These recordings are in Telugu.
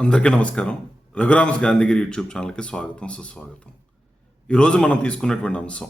అందరికీ నమస్కారం. రఘురామస్ గాంధీగిరి యూట్యూబ్ ఛానల్కి స్వాగతం సుస్వాగతం. ఈరోజు మనం తీసుకున్నటువంటి అంశం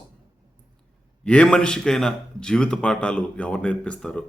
ఏ మనిషికైనా జీవిత పాఠాలు ఎవరు నేర్పిస్తారు?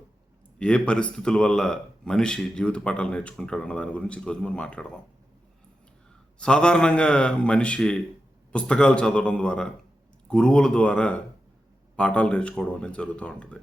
ఏ పరిస్థితుల వల్ల మనిషి జీవిత పాఠాలు నేర్చుకుంటాడు అన్న దాని గురించి ఈరోజు మనం మాట్లాడదాం. సాధారణంగా మనిషి పుస్తకాలు చదవడం ద్వారా గురువుల ద్వారా పాఠాలు నేర్చుకోవడం అనేది జరుగుతూ ఉంటుంది.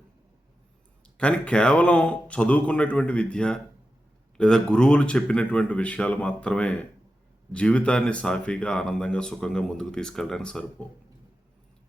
కానీ కేవలం చదువుకున్నటువంటి విద్య లేదా గురువులు చెప్పినటువంటి విషయాలు మాత్రమే జీవితాన్ని సాఫీగా ఆనందంగా సుఖంగా ముందుకు తీసుకెళ్ళడానికి సరిపో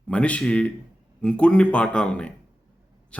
మనిషి ఇంకొన్ని పాఠాలని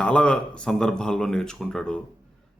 చాలా సందర్భాల్లో నేర్చుకుంటాడు.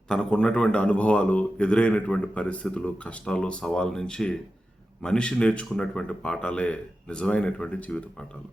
తనకున్నటువంటి అనుభవాలు ఎదురైనటువంటి పరిస్థితులు కష్టాలు సవాల్ నుంచి మనిషి నేర్చుకున్నటువంటి పాఠాలే నిజమైనటువంటి జీవిత పాఠాలు.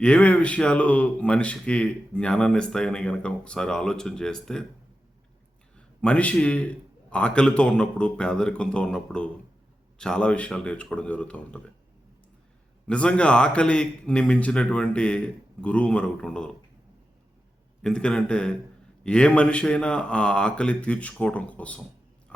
ఏవే విషయాలు మనిషికి జ్ఞానాన్ని ఇస్తాయని కనుక ఒకసారి ఆలోచన చేస్తే మనిషి ఆకలితో ఉన్నప్పుడు పేదరికంతో ఉన్నప్పుడు చాలా విషయాలు నేర్చుకోవడం జరుగుతూ ఉంటుంది. నిజంగా ఆకలిని మించినటువంటి గురువు మరొకటి ఉండదు. ఎందుకనంటే ఏ మనిషి అయినా ఆ ఆకలి తీర్చుకోవడం కోసం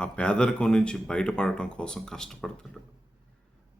ఆ పేదరికం నుంచి బయటపడటం కోసం కష్టపడతాడు.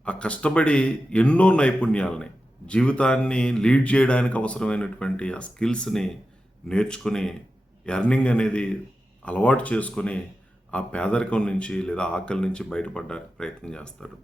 ఆ కష్టపడి ఎన్నో నైపుణ్యాలని జీవితాన్ని లీడ్ చేయడానికి అవసరమైనటువంటి ఆ స్కిల్స్ని నేర్చుకుని ఎర్నింగ్ అనేది అలవాటు చేసుకుని ఆ పేదరికం నుంచి లేదా ఆకలి నుంచి బయటపడడానికి ప్రయత్నం చేస్తాడు.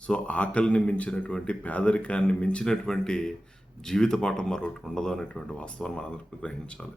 సో ఆకలిని మించినటువంటి పేదరికాన్ని మించినటువంటి జీవిత పాఠం మరొకటి ఉండదు అనేటువంటి వాస్తవాన్ని మనందరికీ గ్రహించాలి.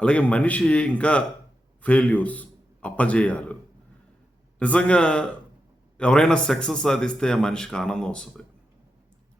అలాగే మనిషి ఇంకా ఫెయిల్యూర్స్ అప్పజేయాలు నిజంగా ఎవరైనా సక్సెస్ సాధిస్తే ఆ మనిషికి ఆనందం వస్తుంది.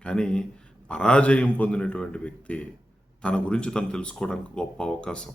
కానీ పరాజయం పొందినటువంటి వ్యక్తి తన గురించి తను తెలుసుకోవడానికి గొప్ప అవకాశం.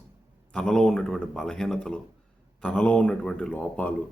తనలో ఉన్నటువంటి బలహీనతలు తనలో ఉన్నటువంటి లోపాలు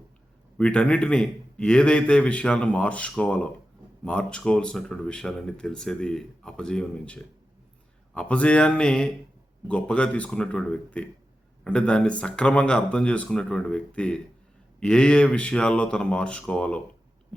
వీటన్నిటినీ ఏదైతే విషయాలను మార్చుకోవాలో మార్చుకోవాల్సినటువంటి విషయాలన్నీ తెలిసేది అపజయం నుంచే. అపజయాన్ని గొప్పగా తీసుకున్నటువంటి వ్యక్తి అంటే దాన్ని సక్రమంగా అర్థం చేసుకున్నటువంటి వ్యక్తి ఏ ఏ విషయాల్లో తను మార్చుకోవాలో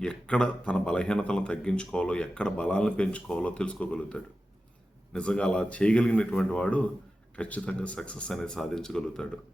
ఎక్కడ తన బలహీనతలను తగ్గించుకోవాలో ఎక్కడ బలాలను పెంచుకోవాలో తెలుసుకోగలుగుతాడు. నిజంగా అలా చేయగలిగినటువంటి వాడు ఖచ్చితంగా సక్సెస్ అనేది సాధించగలుగుతాడు.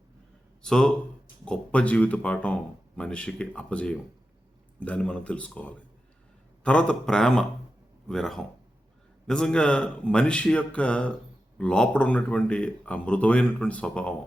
సో గొప్ప జీవిత పాఠం మనిషికి అపజయం. దాన్ని మనం తెలుసుకోవాలి. తర్వాత ప్రేమ విరహం. నిజంగా మనిషి యొక్క లోపల ఉన్నటువంటి ఆ మృదువైనటువంటి స్వభావం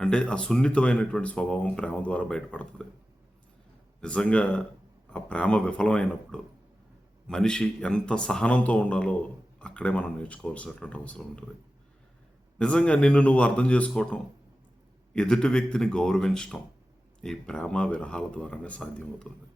అంటే ఆ సున్నితమైనటువంటి స్వభావం ప్రేమ ద్వారా బయటపడుతుంది. నిజంగా ఆ ప్రేమ విఫలమైనప్పుడు మనిషి ఎంత సహనంతో ఉండాలో అక్కడే మనం నేర్చుకోవాల్సినటువంటి అవసరం ఉంటుంది. నిజంగా నిన్ను నువ్వు అర్థం చేసుకోవటం ఎదుటి వ్యక్తిని గౌరవించటం ఈ ప్రేమ విరహాల ద్వారానే సాధ్యమవుతుంది.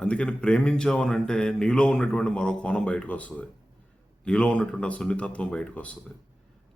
అందుకని ప్రేమించావనంటే నీలో ఉన్నటువంటి మరో కోణం బయటకు వస్తుంది నీలో ఉన్నటువంటి ఆ సున్నితత్వం బయటకు వస్తుంది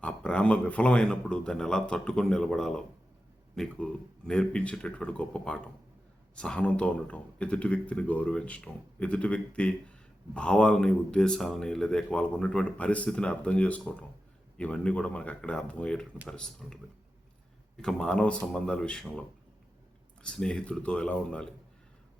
ఆ ప్రేమ విఫలమైనప్పుడు దాన్ని ఎలా తట్టుకొని నిలబడాలో నీకు నేర్పించేటటువంటి గొప్ప పాఠం. సహనంతో ఉండటం ఎదుటి వ్యక్తిని గౌరవించటం ఎదుటి వ్యక్తి భావాలని ఉద్దేశాలని లేదా వాళ్ళకు ఉన్నటువంటి పరిస్థితిని అర్థం చేసుకోవటం ఇవన్నీ కూడా మనకు అక్కడే అర్థమయ్యేటువంటి పరిస్థితి ఉంటుంది. ఇక మానవ సంబంధాల విషయంలో స్నేహితుడితో ఎలా ఉండాలి?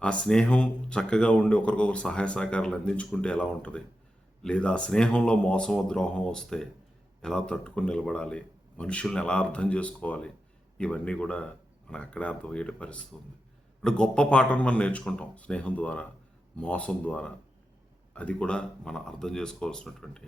ఆ స్నేహం చక్కగా ఉండి ఒకరికొకరు సహాయ సహకారాలు అందించుకుంటే ఎలా ఉంటుంది? లేదా ఆ స్నేహంలో మోసం ద్రోహం వస్తే ఎలా తట్టుకొని నిలబడాలి? మనుషుల్ని ఎలా అర్థం చేసుకోవాలి? ఇవన్నీ కూడా మనకు అక్కడే అర్థమయ్యే పరిస్థితి ఉంది. అంటే గొప్ప పాఠం మనం నేర్చుకుంటాం స్నేహం ద్వారా మోసం ద్వారా. అది కూడా మనం అర్థం చేసుకోవాల్సినటువంటి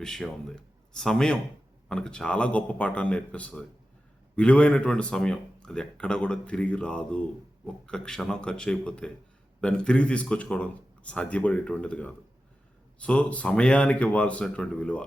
విషయం ఉంది. సమయం మనకు చాలా గొప్ప పాఠాన్ని నేర్పిస్తుంది. విలువైనటువంటి సమయం. అది ఎక్కడ కూడా తిరిగి రాదు. ఒక్క క్షణం ఖర్చు అయిపోతే దాన్ని తిరిగి తీసుకొచ్చుకోవడం సాధ్యపడేటువంటిది కాదు. సో సమయానికి ఇవ్వాల్సినటువంటి విలువ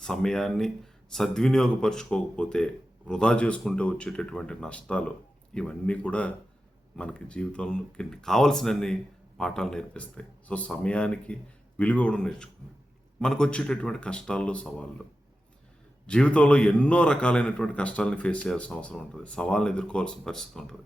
సమయాన్ని సద్వినియోగపరచుకోకపోతే వృధా చేసుకుంటూ వచ్చేటటువంటి నష్టాలు ఇవన్నీ కూడా మనకి జీవితంలోకి కావాల్సినన్ని పాఠాలు నేర్పిస్తాయి. సో సమయానికి విలువ ఇవ్వడం నేర్చుకుంది. మనకు వచ్చేటటువంటి కష్టాల్లో సవాళ్ళు జీవితంలో ఎన్నో రకాలైనటువంటి కష్టాలను ఫేస్ చేయాల్సిన అవసరం ఉంటుంది. సవాళ్ళని ఎదుర్కోవాల్సిన పరిస్థితి ఉంటుంది.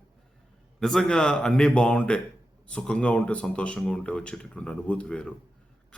నిజంగా అన్నీ బాగుంటే సుఖంగా ఉంటే సంతోషంగా ఉంటే వచ్చేటటువంటి అనుభూతి వేరు.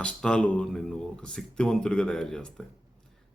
కష్టాలు నిన్ను ఒక శక్తివంతుడిగా తయారు చేస్తాయి.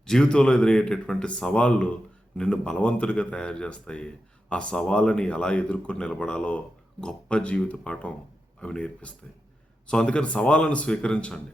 జీవితంలో ఎదురయ్యేటటువంటి సవాళ్ళు నిన్ను బలవంతుడిగా తయారు చేస్తాయి. ఆ సవాళ్ళని ఎలా ఎదుర్కొని నిలబడాలో గొప్ప జీవిత పాఠం అవి నేర్పిస్తాయి. సో అందుకని సవాళ్ళను స్వీకరించండి.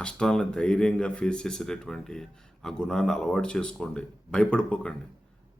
కష్టాలను ధైర్యంగా ఫేస్ చేసేటటువంటి ఆ గుణాన్ని అలవాటు చేసుకోండి. భయపడిపోకండి.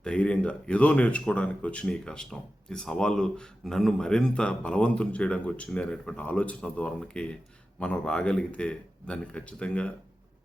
ధైర్యంగా ఏదో నేర్చుకోవడానికి వచ్చిన ఈ కష్టం. ఈ సవాళ్ళు నన్ను మరింత బలవంతం చేయడానికి వచ్చింది అనేటువంటి ఆలోచన ధోరణికి మనం రాగలిగితే దాన్ని ఖచ్చితంగా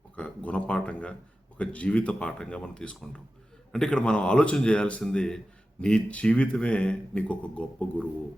ఒక గుణపాఠంగా ఒక జీవిత పాఠంగా మనం తీసుకుంటాం. అంటే ఇక్కడ మనం ఆలోచన చేయాల్సింది నీ జీవితమే నీకు ఒక గొప్ప గురువు.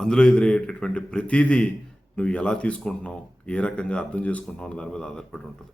అందులో ఎదురయ్యేటటువంటి ప్రతిదీ నువ్వు ఎలా తీసుకుంటున్నావు? ఏ రకంగా అర్థం చేసుకుంటున్నావు అన్న దాని మీద ఆధారపడి ఉంటుంది.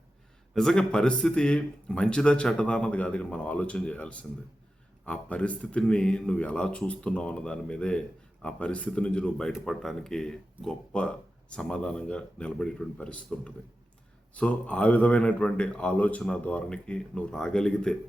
నిజంగా పరిస్థితి మంచిదా చెడ్డదా అన్నది కాదు ఇక్కడ మనం ఆలోచన చేయాల్సింది. ఆ పరిస్థితిని నువ్వు ఎలా చూస్తున్నావు అన్న దాని మీదే ఆ పరిస్థితి నుంచి నువ్వు బయటపడటానికి గొప్ప సమాధానంగా నిలబడేటువంటి పరిస్థితి ఉంటుంది. సో ఆ విధమైనటువంటి ఆలోచన ధోరణికి నువ్వు రాగలిగితే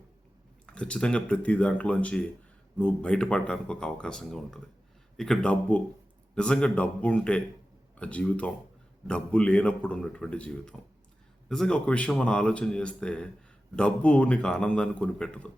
ఖచ్చితంగా ప్రతి దాంట్లోంచి నువ్వు బయటపడటానికి ఒక అవకాశంగా ఉంటుంది. ఇక డబ్బు. నిజంగా డబ్బు ఉంటే ఆ జీవితం డబ్బు లేనప్పుడు ఉన్నటువంటి జీవితం. నిజంగా ఒక విషయం మనం ఆలోచన చేస్తే డబ్బు నీకు ఆనందాన్ని కొనిపెట్టదు.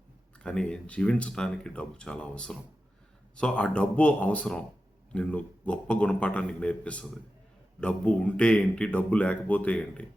కానీ జీవించడానికి డబ్బు చాలా అవసరం. సో ఆ డబ్బు అవసరం నిన్ను గొప్ప గుణపాఠానికి నేర్పిస్తుంది. డబ్బు ఉంటే ఏంటి? డబ్బు లేకపోతే ఏంటి?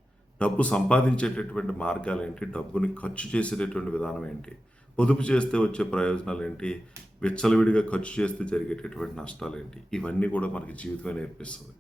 డబ్బు సంపాదించేటటువంటి మార్గాలు ఏంటి? డబ్బుని ఖర్చు చేసేటటువంటి విధానం ఏంటి? పొదుపు చేస్తే వచ్చే ప్రయోజనాలు ఏంటి? విచ్చలవిడిగా ఖర్చు చేస్తే జరిగేటటువంటి నష్టాలు ఏంటి? ఇవన్నీ కూడా మనకి జీవితమే నేర్పిస్తుంది.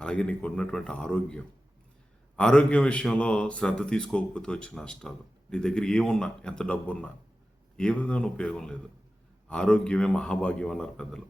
అలాగే నీకు ఉన్నటువంటి ఆరోగ్యం. ఆరోగ్యం విషయంలో శ్రద్ధ తీసుకోకపోతే వచ్చే నష్టాలు. నీ దగ్గర ఏమున్నా ఎంత డబ్బు ఉన్నా ఏ విధమైన ఉపయోగం లేదు. ఆరోగ్యమే మహాభాగ్యం అన్నారు పెద్దలు.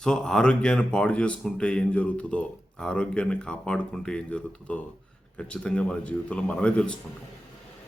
సో ఆరోగ్యాన్ని పాడు చేసుకుంటే ఏం జరుగుతుందో ఆరోగ్యాన్ని కాపాడుకుంటే ఏం జరుగుతుందో ఖచ్చితంగా మన జీవితంలో మనమే తెలుసుకుంటాం.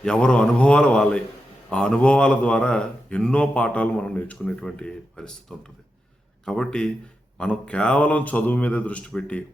ఎవరు అనుభవాలు వాళ్ళే. ఆ అనుభవాల ద్వారా ఎన్నో పాఠాలు మనం నేర్చుకునేటువంటి పరిస్థితి ఉంటుంది. కాబట్టి మనం కేవలం చదువు మీద దృష్టి పెట్టి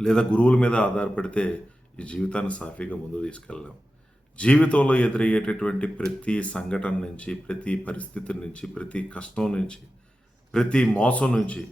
లేదా గురువుల మీద ఆధారపడితే ఈ జీవితాన్ని సాఫీగా ముందు తీసుకెళ్ళాం జీవితంలో ఎదురయ్యేటటువంటి ప్రతి సంఘటన నుంచి ప్రతి పరిస్థితి నుంచి ప్రతి కష్టం నుంచి ప్రతి మోసం నుంచి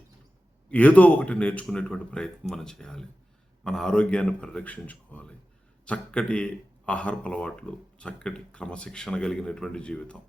ఏదో ఒకటి నేర్చుకునేటువంటి ప్రయత్నం మనం చేయాలి. మన ఆరోగ్యాన్ని పరిరక్షించుకోవాలి. చక్కటి ఆహారపు అలవాట్లు చక్కటి క్రమశిక్షణ కలిగినటువంటి జీవితం.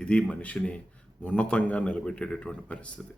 ఇది మనిషిని ఉన్నతంగా నిలబెట్టేటటువంటి పరిస్థితి.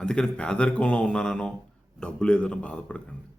అందుకని పేదరికంలో ఉన్నానో డబ్బు లేదని బాధపడకండి.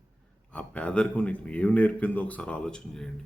ఆ పేదరికం నీకు ఏం నేర్పిందో ఒకసారి ఆలోచన చేయండి.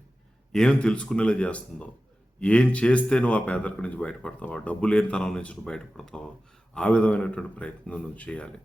ఏం తెలుసుకునేలా చేస్తుందో? ఏం చేస్తే నువ్వు ఆ పేదరికం నుంచి బయటపడతావో డబ్బు లేని నుంచి నువ్వు బయటపడతావో ఆ విధమైనటువంటి ప్రయత్నం నువ్వు చేయాలి.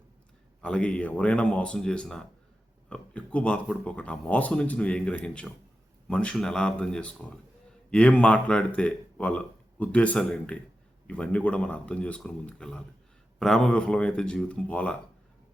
అలాగే ఎవరైనా మోసం చేసినా ఎక్కువ బాధపడిపోకుండా ఆ మోసం నుంచి నువ్వు ఏం గ్రహించావు? మనుషుల్ని ఎలా అర్థం చేసుకోవాలి? ఏం మాట్లాడితే వాళ్ళ ఉద్దేశాలు ఏంటి ఇవన్నీ కూడా మనం అర్థం చేసుకుని ముందుకెళ్ళాలి. ప్రేమ విఫలమైతే జీవితం పోలా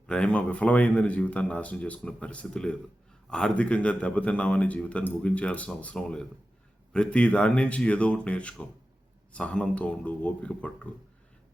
ప్రేమ విఫలమైందని జీవితాన్ని నాశనం చేసుకునే పరిస్థితి లేదు. ఆర్థికంగా దెబ్బతిన్నామని జీవితాన్ని ముగించాల్సిన అవసరం లేదు. ప్రతి దాని నుంచి ఏదో ఒకటి నేర్చుకో. సహనంతో ఉండు ఓపిక పట్టు.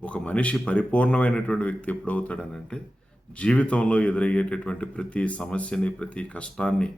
ఒక మనిషి పరిపూర్ణమైనటువంటి వ్యక్తి ఎప్పుడవుతాడనంటే జీవితంలో ఎదురయ్యేటటువంటి ప్రతి సమస్యని ప్రతి కష్టాన్ని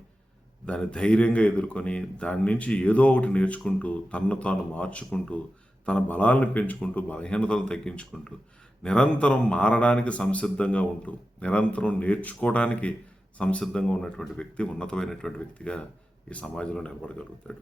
దాన్ని ధైర్యంగా ఎదుర్కొని దాని నుంచి ఏదో ఒకటి నేర్చుకుంటూ తనను తాను మార్చుకుంటూ తన బలాలను పెంచుకుంటూ బలహీనతలను తగ్గించుకుంటూ నిరంతరం మారడానికి సంసిద్ధంగా ఉంటూ నిరంతరం నేర్చుకోవడానికి సంసిద్ధంగా ఉన్నటువంటి వ్యక్తి ఉన్నతమైనటువంటి వ్యక్తిగా ఈ సమాజంలో నిలబడగలుగుతాడు.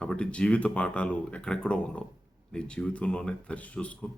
కాబట్టి జీవిత పాఠాలు ఎక్కడెక్కడో ఉండవు. నీ జీవితంలోనే తరిచి చూసుకో.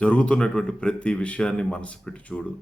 జరుగుతున్నటువంటి ప్రతి విషయాన్ని మనసు పెట్టి చూడు.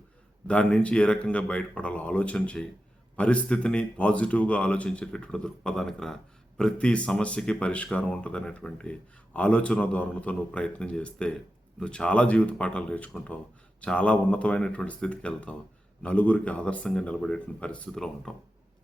దాని నుంచి ఏ రకంగా బయటపడాలో ఆలోచన చేయి. పరిస్థితిని పాజిటివ్గా ఆలోచించేటటువంటి దృక్పథానికి రా. ప్రతి సమస్యకి పరిష్కారం ఉంటుంది అనేటువంటి ఆలోచన ధోరణితో నువ్వు ప్రయత్నం చేస్తే నువ్వు చాలా జీవిత పాఠాలు నేర్చుకుంటావు చాలా ఉన్నతమైనటువంటి స్థితికి వెళ్తావు నలుగురికి ఆదర్శంగా నిలబడేటువంటి పరిస్థితిలో ఉంటాం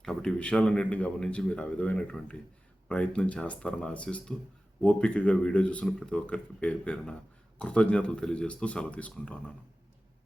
కాబట్టి ఈ విషయాలన్నింటినీ గమనించి మీరు ఆ విధమైనటువంటి ప్రయత్నం చేస్తారని ఆశిస్తూ ఓపికగా వీడియో చూసిన ప్రతి ఒక్కరికి పేరు పేరున కృతజ్ఞతలు తెలియజేస్తూ సెలవు తీసుకుంటున్నాను